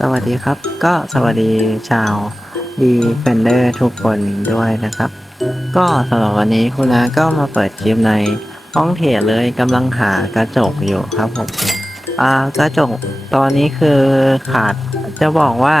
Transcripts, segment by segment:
สวัสดีครับ ก็สวัสดีชาวดีเฟนเดอร์ทุกคนด้วยนะครับ ก็สำหรับวันนี้คุณนาก็มาเปิดคลิปในห้องเทรเลยกำลังหากระจกอยู่ครับผมอ่ากระจกตอนนี้คือขาดจะบอกว่า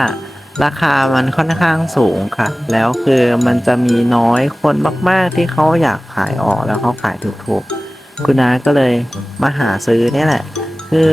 ราคามันค่อนข้างสูงค่ะ แล้วคือมันจะมีน้อยคนมาก ๆ ที่เขาอยากขายออกแล้วเขาขายถูกๆ คุณนาก็เลยมาหาซื้อนี่แหละ คือ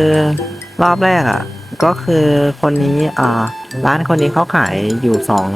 รอบแรกอะ ก็คือคนนี้อ่าร้านคนนี้เขาขายอยู่สอง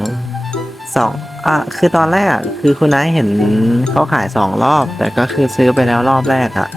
สองอะคือตอนแรกอะคือคุณนายเห็นเขาขายสองรอบ แต่ก็คือซื้อไปแล้วรอบแรกอะ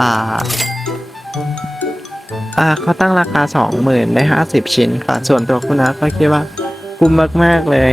อ่าอ่าเขาตั้งราคาสองหมื่นได้ห้าสิบชิ้นค่ะ ส่วนตัวคุณนาก็คิดว่าคุ้มมากๆเลย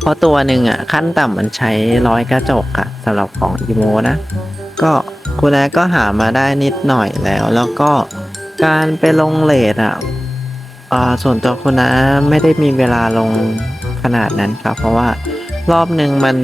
เพราะตัวหนึ่งอะ ขั้นต่ำมันใช้ร้อยกระจกค่ะสำหรับของอีโมนะ ก็คุณนาก็หามาได้นิดหน่อยแล้ว แล้วก็ การไปลงเลทอะอ่าส่วนตัวคุณนาไม่ได้มีเวลาลงขนาดนั้นครับ เพราะว่ารอบหนึ่งมัน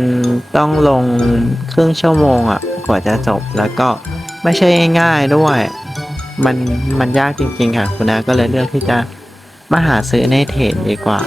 ต้องลงครึ่งชั่วโมงอะกว่าจะจบแล้วก็ไม่ใช่ง่ายๆด้วย มันมันยากจริงๆค่ะ คุณนาก็เลยเลือกที่จะมาหาซื้อในเทรดดีกว่า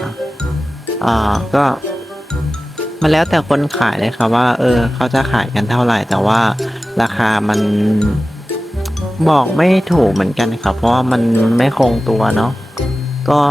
อ่าก็มันแล้วแต่คนขายเลยครับว่า เออ เขาจะขายกันเท่าไหร่ แต่ว่าราคามัน บอกไม่ถูกเหมือนกันครับ เพราะว่ามันไม่คงตัวเนาะก็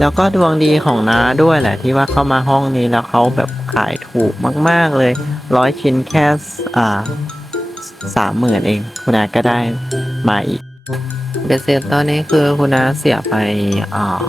แล้วก็ดวงดีของน้าด้วยแหละ ที่ว่าเข้ามาห้องนี้แล้วเขาแบบขายถูกมาก ๆเลย ร้อยชิ้นแค่อ่าสามหมื่นเอง คุณอาก็ได้มาอีกเบสเซ็ตตอนนี้คือคุณอาเสียไปอ่า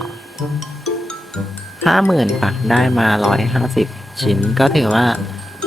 ห้าหมื่นค่ะได้มาร้อยห้าสิบชิ้นก็ถือว่า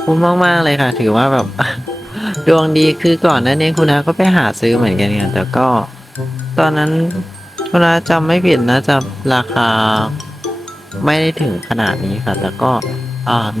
คุ้มมาก ๆ เลยค่ะ ถือว่าแบบ ดวงดีคือก่อนหนั้นเองคุณอาก็ไปหาซื้อเหมือนกันไงแต่ก็ ตอนนั้นคุณอาจำไม่ผิดนะจะราคาไม่ได้ถึงขนาดนี้ค่ะแล้วก็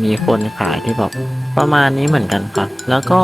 มีคนขายที่แบบประมาณนี้เหมือนกันค่ะแล้วก็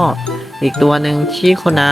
อีกตัวหนึ่งที่คุณอา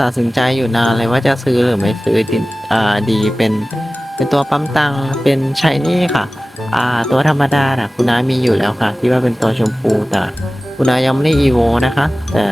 ตัดสินใจอยู่นานเลยว่าจะซื้อหรือไม่ซื้อดีอ่าดีเป็นเป็นตัวปั๊มตังเป็นชายนี่ค่ะ อ่า ตัวธรรมดาน่ะ คุณน้ามีอยู่แล้วค่ะ ที่ว่าเป็นตัวชมพูแต่ คุณน้ายังไม่ได้อีโวนะคะแต่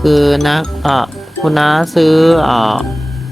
คือนะอ่าคุณน้าซื้ออ่า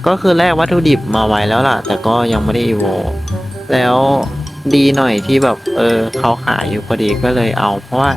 ก็คือแลกวัตถุดิบมาไว้แล้วล่ะ แต่ก็ยังไม่ได้อีโวแล้วดีหน่อยที่แบบเออเขาขายอยู่พอดีก็เลยเอา เพราะว่า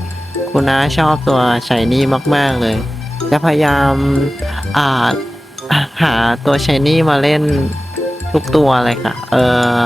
คุณน้าชอบตัวชายนี่มาก ๆเลย จะพยายามอ่าหาตัวชายนี่มาเล่นทุกตัวเลยค่ะ เออ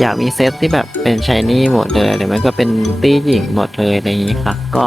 อยากมีเซตที่แบบเป็นชายนี่หมดเลยหรือไม่ก็เป็นตี้หญิงหมดเลยอะไรอย่างนี้ค่ะ ก็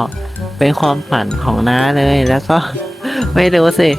เป็นความฝันของน้าเลยแล้วก็ไม่รู้สิ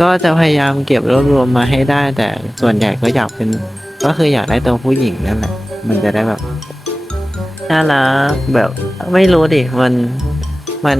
ก็จะพยายามเก็บรวบรวมมาให้ได้ แต่ส่วนใหญ่ก็อยากเป็น ก็คืออยากได้ตัวผู้หญิงนั่นแหละ มันจะได้แบบน่ารักแบบไม่รู้ดิมันมัน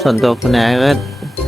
ส่วนตัวคุณน้าก็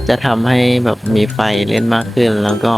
จะทำให้แบบมีไฟเล่นมากขึ้น แล้วก็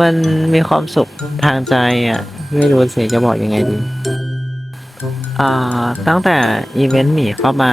มันมีความสุขทางใจอะ ไม่รู้สิจะบอกยังไงดี อ่า ตั้งแต่อีเวนต์หมีเข้ามา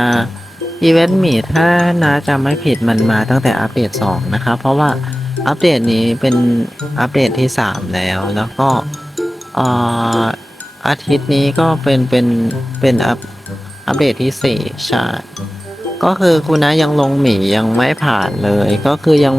อีเวนต์หมีถ้านาจำไม่ผิดมันมาตั้งแต่อัปเดต 2 นะคะ เพราะว่าอัปเดตนี้เป็นอัปเดตที่ 3 แล้ว แล้วก็อ่าอาทิตย์นี้ก็เป็นเป็นเป็นอัปอัปเดตที่ 4 ใช่ ก็คือคุณนะยังลงหมียังไม่ผ่านเลย ก็คือยัง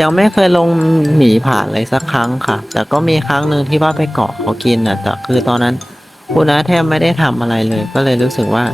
ยังไม่เคยลงหนีผ่านเลยสักครั้งค่ะ แต่ก็มีครั้งหนึ่งที่ว่าไปเกาะเขากินอะ แต่คือตอนนั้นคุณน้าแทบไม่ได้ทำอะไรเลย ก็เลยรู้สึกว่า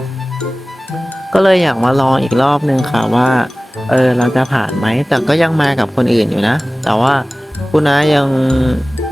ก็เลยอยากมาลองอีกรอบนึงค่ะว่า เออเราจะผ่านไหม แต่ก็ยังมากับคนอื่นอยู่นะ แต่ว่าคุณน้ายัง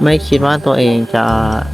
ไม่คิดว่าตัวเองจะ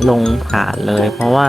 ลงผ่านเลย เพราะว่า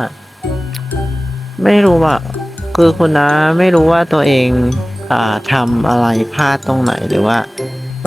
ไม่รู้ว่าคือคุณน้าไม่รู้ว่าตัวเองอ่าทำอะไรพลาดตรงไหนหรือว่า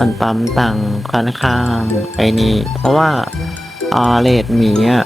มันปั๊มตังค์ค่อนข้างไอ้นี่เพราะว่าอาเลดหมีอะ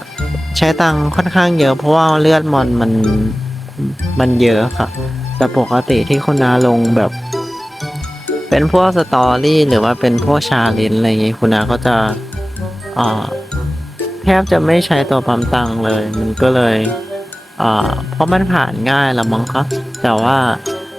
ใช้ตังค่อนข้างเยอะ เพราะว่าเลือดมอนมันมันเยอะค่ะ แต่ปกติที่คุณนาลงแบบ เป็นพวกสตอรี่หรือว่าเป็นพวกชาเลนจ์อะไรอย่างงี้คุณนาก็จะอ่าแทบจะไม่ใช้ตัวปั๊มตังเลย มันก็เลยอ่าเพราะมันผ่านง่ายละมั้งครับ แต่ว่า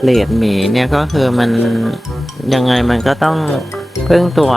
เลดหมีเนี่ยก็คือมันยังไงมันก็ต้อง เพึ่งตัว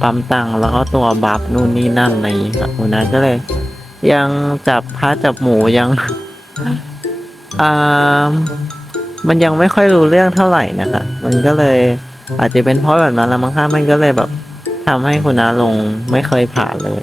ปั๊มตังแล้วก็ตัวบัฟนู่นนี่นั่นอะไรอย่างนี้ครับคุณนัทก็เลย ยังจับพระจับหมูยังอ่ามันยังไม่ค่อยรู้เรื่องเท่าไหร่นะครับมันก็เลยอาจจะเป็นเพราะแบบนั้นละมั้งครับมันก็เลยแบบทำให้คุณนาลงไม่เคยผ่านเลย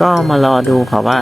ก็มารอดูค่ะว่า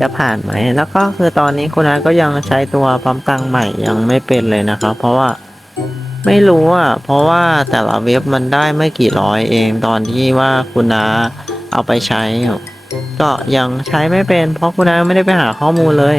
จะผ่านไหม แล้วก็คือตอนนี้คุณน้าก็ยังใช้ตัวปั๊มตังใหม่ยังไม่เป็นเลยนะครับ เพราะว่า ไม่รู้อะ เพราะว่าแต่ละเว็บมันได้ไม่กี่ร้อยเองตอนที่ว่าคุณน้าเอาไปใช้ ก็ยังใช้ไม่เป็น เพราะคุณน้าไม่ได้ไปหาข้อมูลเลย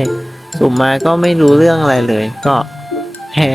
สุ่มมาก็ไม่รู้เรื่องอะไรเลย ก็แพ้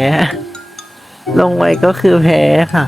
ลงไว้ก็คือแพ้ค่ะ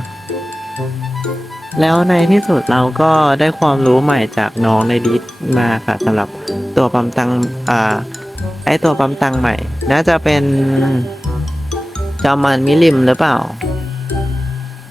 แล้วในที่สุดเราก็ได้ความรู้ใหม่จากน้องในดิสมาค่ะสำหรับตัวปั๊มตังอ่าไอตัวปั๊มตังใหม่ น่าจะเป็น จอมมานมิลิมหรือเปล่า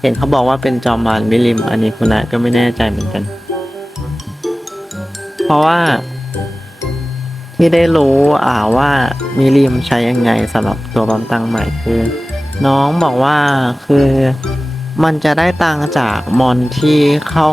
เห็นเขาบอกว่าเป็นจอมมานมิลิม อันนี้คุณนะก็ไม่แน่ใจเหมือนกัน เพราะว่า ที่ได้รู้อ่าว่ามิลิมใช้ยังไงสำหรับตัวปั๊มตังใหม่คือ น้องบอกว่าคือมันจะได้ตังจากมอนที่เข้า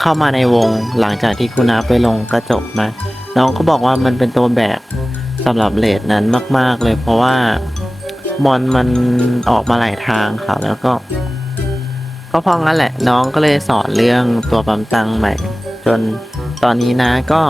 เข้ามาในวงหลังจากที่คุณนาไปลงกระจกมาน้องก็บอกว่ามันเป็นตัวแบกสำหรับเลทนั้นมาก ๆ เลยเพราะว่า มอนมันออกมาหลายทางค่ะแล้วก็ ก็เพราะงั้นแหละน้องก็เลยสอนเรื่องตัวปั๊มตังใหม่ จนตอนนี้นะก็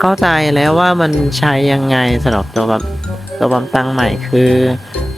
เข้าใจแล้วว่ามันใช้ยังไงสำหรับตัวปั๊มตัวปั๊มตังใหม่คือ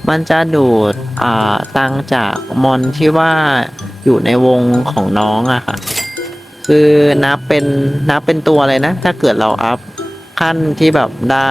มันจะดูดอ่าตังจากมอนที่ว่าอยู่ในวงของน้องอะค่ะคือนับเป็นนับเป็นตัวเลยนะ ถ้าเกิดเราอัพขั้นที่แบบได้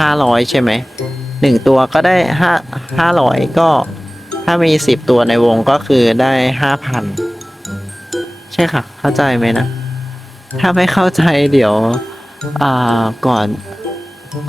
ห้าร้อยใช่ไหม หนึ่งตัวก็ได้ห้าห้าร้อยก็ถ้ามีสิบตัวในวงก็คือได้ห้าพันใช่ค่ะ เข้าใจไหมนะ ถ้าไม่เข้าใจเดี๋ยวอ่าก่อน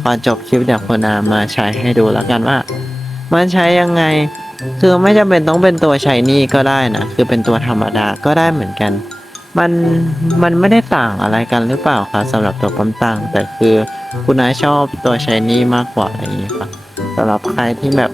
ก่อนจบคลิปเดี๋ยวคนนามาใช้ให้ดูแล้วกันว่า มันใช้ยังไง คือไม่จำเป็นต้องเป็นตัวใช้นี่ก็ได้นะ คือเป็นตัวธรรมดาก็ได้เหมือนกัน มันมันไม่ได้ต่างอะไรกันหรือเปล่าคะสำหรับตัวปั๊มตังแต่คือคุณนาชอบตัวใช้นี่มากกว่าอะไรอย่างนี้ค่ะสำหรับใครที่แบบ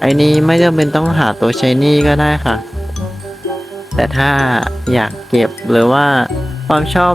ไอ้นี้ไม่จำเป็นต้องหาตัวใช้นี่ก็ได้ค่ะ แต่ถ้าอยากเก็บหรือว่าความชอบ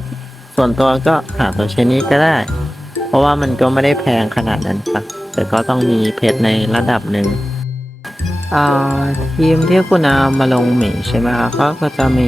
ส่วนตัวก็หาตัวใช้นี่ก็ได้ เพราะว่ามันก็ไม่ได้แพงขนาดนั้นค่ะแต่ก็ต้องมีเพชรในระดับหนึ่งทีมที่คุณอามาลงหมีใช่ไหมคะก็จะมี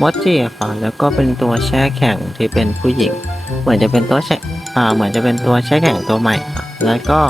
มอจิค่ะแล้วก็เป็นตัวแช่แข็งที่เป็นผู้หญิง เหมือนจะเป็นตัวแช่อ่าเหมือนจะเป็นตัวแช่แข็งตัวใหม่ค่ะแล้วก็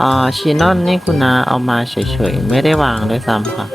อ่าชินอนนี่คุณอาเอามาเฉยๆไม่ได้วางด้วยซ้ำค่ะ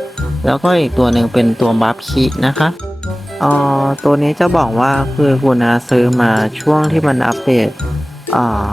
แล้วก็อีกตัวหนึ่งเป็นตัวบัฟคินะคะอ่อตัวนี้จะบอกว่าคือคุณอาซื้อมาช่วงที่มันอัปเดตอ่า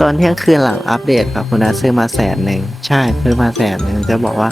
ตอนเที่ยงคืนหลังอัปเดตครับคุณอาซื้อมาแสนหนึ่งใช่ซื้อมาแสนหนึ่งจะบอกว่า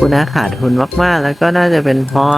คุณอาขาดทุนมากๆ แล้วก็น่าจะเป็นเพราะ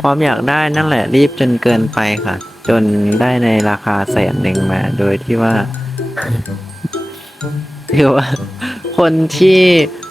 ความอยากได้นั่นแหละรีบจนเกินไปค่ะ จนได้ในราคาแสนหนึ่งมา โดยที่ว่าคือว่า คนที่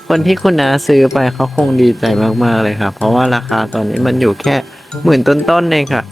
คนที่คุณนาซื้อไปเขาคงดีใจมากๆเลยค่ะ เพราะว่าราคาตอนนี้มันอยู่แค่หมื่นต้นๆเองค่ะ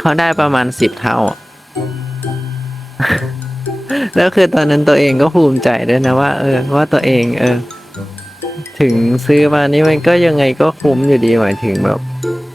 เขาได้ประมาณสิบเท่า แล้วคือตอนนั้นตัวเองก็ภูมิใจด้วยนะว่า เออ ว่าตัวเอง เออ ถึงซื้อมานี่มันก็ยังไงก็คุ้มอยู่ดีหมายถึงแบบ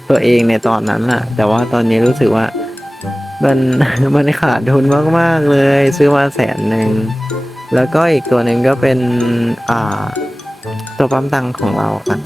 ตัวเองในตอนนั้นอะแต่ว่าตอนนี้รู้สึกว่า มันมันขาดทุนมากๆเลย ซื้อมาแสนหนึ่งแล้วก็อีกตัวหนึ่งก็เป็นอ่า ตัวปั๊มตังของเราครับ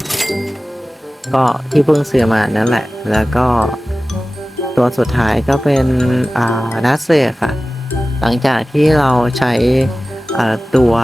ก็ที่เพิ่งซื้อมานั่นแหละ แล้วก็ตัวสุดท้ายก็เป็นอ่านัสเซค่ะ หลังจากที่เราใช้อ่าตัว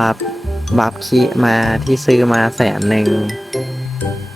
บัฟคีมาที่ซื้อมาแสนหนึ่ง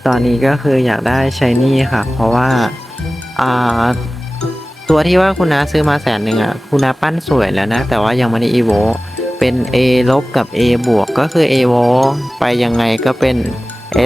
ตอนนี้ก็คืออยากได้ใช้นี่ค่ะ เพราะว่า อ่า ตัวที่ว่าคุณนาซื้อมาแสนหนึ่งอะ คุณนาปั้นสวยแล้วนะ แต่ว่ายังไม่ได้อีโวเป็น A ลบกับ A บวกก็คือ A โวไปยังไงก็เป็น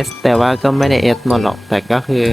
S แต่ว่าก็ไม่ได้ S หมดหรอก แต่ก็คือ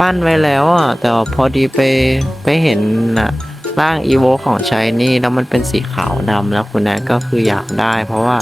ปั้นไว้แล้วอะ แต่พอดีไปไปเห็นนะร่าง e v o ของชายนี่แล้วมันเป็นสีขาวดำแล้วคุณนทก็คืออยากได้ เพราะว่า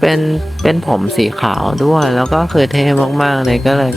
เป็นเป็นผมสีขาวด้วย แล้วก็คือเท่มากๆเลยก็เลย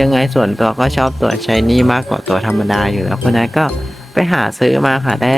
ยังไงส่วนตัวก็ชอบตัวชายนี่มากกว่าตัวธรรมดาอยู่แล้วคุณแนก็ไปหาซื้อมาค่ะได้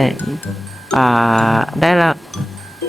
อ่าได้ละ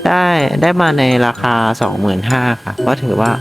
ได้ได้มาในราคาสองหมื่นห้าค่ะ ก็ถือว่า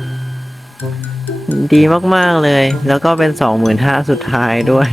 ดีมากๆเลย แล้วก็เป็นสองหมื่นห้าสุดท้ายด้วย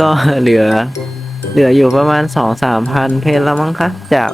ก็เหลือ เหลืออยู่ประมาณสองสามพันเพนแล้วมั้งคะจาก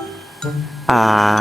อ่า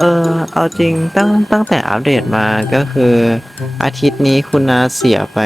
เออเอาจริงตั้งตั้งแต่อัปเดตมาก็คือ อาทิตย์นี้คุณนาเสียไป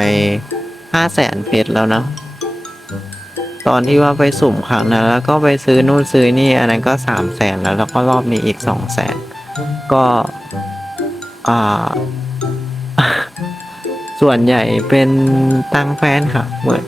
ห้าแสนเพชรแล้วนะ ตอนที่ว่าไปสุ่มครั้งนั้นแล้วก็ไปซื้อนู่นซื้อนี่อันนั้นก็สามแสนแล้ว แล้วก็รอบนี้อีกสองแสนก็อ่า ส่วนใหญ่เป็นตังแฟนค่ะ เหมือน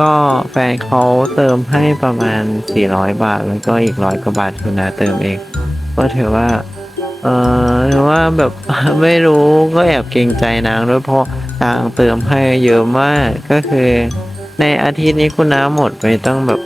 ก็แฟนเขาเติมให้ประมาณ 400 บาท แล้วก็อีกร้อยกว่าบาทคุณนาเติมเอง ก็ถือว่า เออว่าแบบไม่รู้ก็แอบเกรงใจนางด้วยเพราะนางเติมให้เยอะมากก็คือ ในอาทิตย์นี้คุณน้าหมดไปต้องแบบ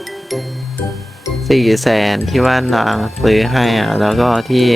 สี่แสนที่ว่านางซื้อให้อะแล้วก็ที่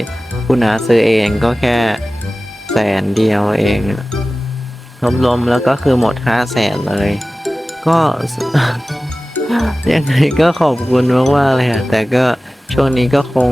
คุณน้าซื้อเองก็แค่แสนเดียวเองรวมๆแล้วก็คือหมดห้าแสนเลย ก็ยังไงก็ขอบคุณมากๆเลยค่ะแต่ก็ช่วงนี้ก็คง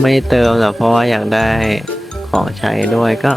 ไม่เติมหรอกเพราะว่าอยากได้ของใช้ด้วยก็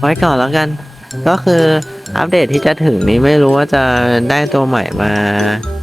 ไว้ก่อนแล้วกัน ก็คืออัปเดตที่จะถึงนี้ไม่รู้ว่าจะได้ตัวใหม่มา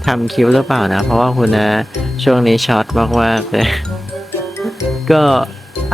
ทำคลิปหรือเปล่านะ เพราะว่าคุณนะช่วงนี้ช็อตมากๆเลยก็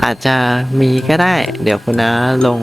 อาจจะมีก็ได้ เดี๋ยวคุณนะลง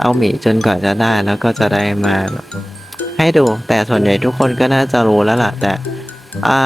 เอาหมีจนกว่าจะได้ แล้วก็จะได้มาให้ดู แต่ส่วนใหญ่ทุกคนก็น่าจะรู้แล้วล่ะ แต่อ่า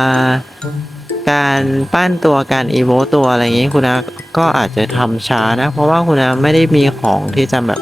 การปั้นตัวการอีโวตัวอะไรอย่างนี้คุณนะก็อาจจะทำช้านะ เพราะว่าคุณนะไม่ได้มีของที่จะแบบ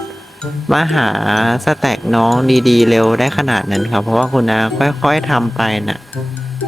มาหาสแต็กน้องดีๆ เร็วได้ขนาดนั้นครับ เพราะว่าคุณอาค่อยๆทำไปนะ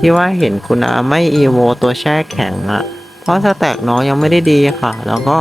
ที่ว่าเห็นคุณอาไม่อีโวตัวแช่แข็งอะเพราะสแต็กน้องยังไม่ได้ดีค่ะ แล้วก็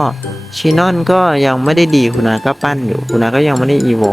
ชินอนก็ยังไม่ได้ดีคุณอาก็ปั้นอยู่คุณอาก็ยังไม่ได้อีโว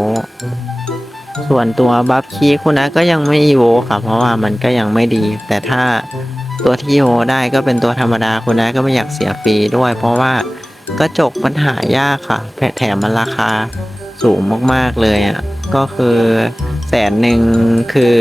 ส่วนตัวบัฟคีคุณอาก็ยังไม่อีโวค่ะ เพราะว่ามันก็ยังไม่ดี แต่ถ้า ตัวที่โวได้ก็เป็นตัวธรรมดาคุณอาก็ไม่อยากเสียฟรีด้วย เพราะว่ากระจกมันหายากค่ะ แถมมันราคาสูงมากๆเลยอะก็คือแสนหนึ่งคือ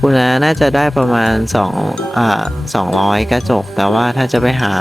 คุณนาน่าจะได้ประมาณสองอ่าสองร้อยกระจก แต่ว่าถ้าจะไปหา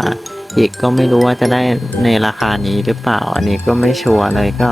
อีกก็ไม่รู้ว่าจะได้ในราคานี้หรือเปล่า อันนี้ก็ไม่ชัวร์เลยก็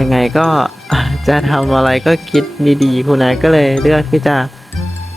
ยังไงก็จะทำอะไรก็คิดดีๆคุณนายก็เลยเลือกที่จะ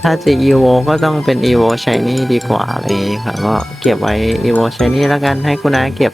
ถ้าจะ EVO ก็ต้องเป็น EVO Shiny ดีกว่าอะไรอย่างนี้ค่ะ ก็เก็บไว้ EVO Shiny แล้วกันให้คุณนาเก็บ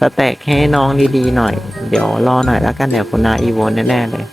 สแต็กให้น้องดีๆหน่อย เดี๋ยวรอหน่อยแล้วกันเดี๋ยวคุณนาอีโวแน่ๆเลย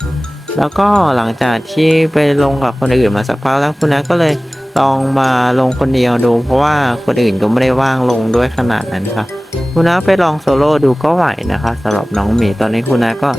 แล้วก็หลังจากที่ไปลงกับคนอื่นมาสักพักแล้วคุณนาก็เลยลองมาลงคนเดียวดู เพราะว่าคนอื่นก็ไม่ได้ว่างลงด้วยขนาดนั้นครับคุณนาไปลองโซโล่ดูก็ไหวนะคะสำหรับน้องหมีตอนนี้คุณนาก็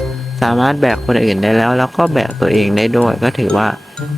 สามารถแบกคนอื่นได้แล้ว แล้วก็แบกตัวเองได้ด้วย ก็ถือว่า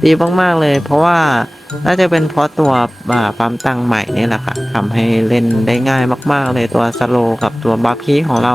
ดีมากๆเลย เพราะว่าน่าจะเป็นเพราะตัวปั๊มตังใหม่นี่แหละค่ะทำให้เล่นได้ง่ายมาก ๆ เลยตัวสโลกับตัวบัฟคีของเรา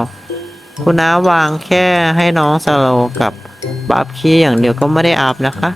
คุณน้าวางแค่ให้น้องสโลกับบัฟคีอย่างเดียวก็ไม่ได้อัพนะคะ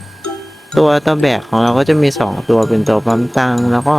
ตัวตัวแบกของเราก็จะมีสองตัวเป็นตัวปั๊มตังแล้วก็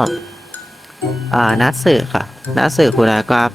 อ่านัดสื่อค่ะ นัดสื่อคุณนาก็อัพ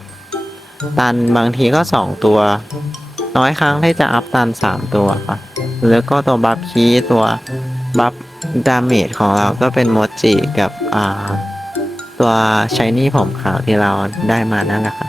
ตันบางทีก็สองตัว น้อยครั้งที่จะอัพตันสามตัวค่ะแล้วก็ตัวบัฟคีตัวบัฟดาเมจของเราก็เป็นโมจิกับอ่าตัวชายนี่ผมขาวที่เราได้มานั่นแหละค่ะ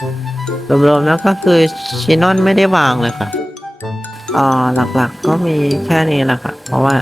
รวมๆแล้วก็คือชินอนไม่ได้วางเลยค่ะอ่าหลักๆก็มีแค่นี้แหละค่ะ เพราะว่า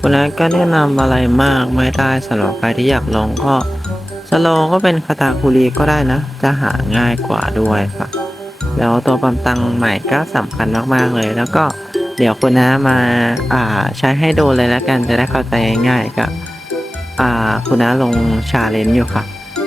คุณนัทก็แนะนำอะไรมากไม่ได้สำหรับใครที่อยากลองก็สโลก็เป็นคาตาคุรีก็ได้นะ จะหาง่ายกว่าด้วยค่ะ แล้วตัวปั๊มตังใหม่ก็สำคัญมากๆเลย แล้วก็เดี๋ยวคุณนะมาอ่าใช้ให้ดูเลยแล้วกันจะได้เข้าใจง่ายๆกับอ่าคุณนะลงชาเลนจ์อยู่ค่ะ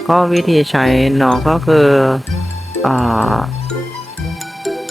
ก็วิธีใช้น้องก็คืออ่า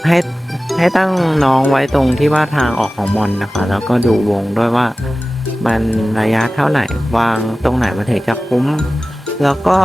ให้ให้ตั้งน้องไว้ตรงที่ว่าทางออกของมอนนะคะ แล้วก็ดูวงด้วยว่ามันระยะเท่าไหร่วางตรงไหนมันถึงจะคุ้ม แล้วก็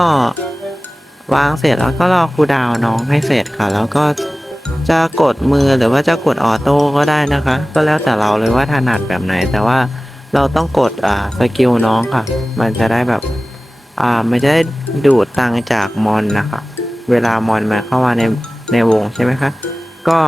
วางเสร็จแล้วก็รอครูดาวน้องให้เสร็จค่ะ แล้วก็จะกดมือหรือว่าจะกดออโต้ก็ได้นะคะ ก็แล้วแต่เราเลยว่าถนัดแบบไหน แต่ว่าเราต้องกดอ่าสกิลน้องค่ะ มันจะได้แบบอ่ามันจะได้ดูดตังจากมอนนะคะ เวลามอนมาเข้ามาในในวงใช่ไหมคะก็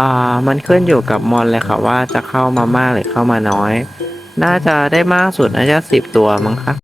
อ่ามันขึ้นอยู่กับมอนเลยค่ะว่าจะเข้ามามากหรือเข้ามาน้อย น่าจะได้มากสุดน่าจะสิบตัวมั้งคะ